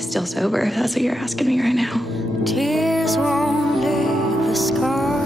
still sober, if that's what you're asking me right now. Tears won't leave a scar.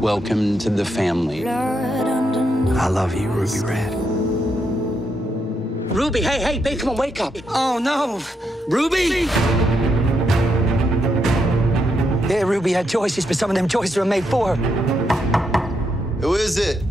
Welcome to the family. Blood underneath. I love you, Ruby Red. Ruby, hey, hey, babe, come on, wake up. Oh, no. Ruby? Yeah, Ruby had choices, but some of them choices were made for her. Who is it?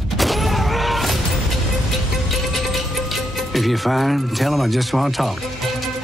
If you're fine, tell him I just want to talk.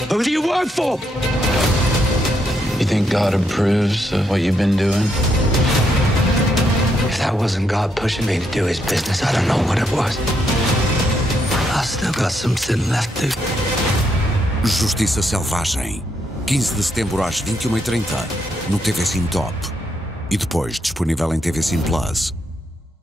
Who do you work for? You think God approves of what you've been doing? If that wasn't God pushing me to do his business, I don't know what it was. I still got some sin left to. Justiça Selvagem. 15 de setembro às 21h30 no TV Sim Top. E depois disponível em TV Sim Plus.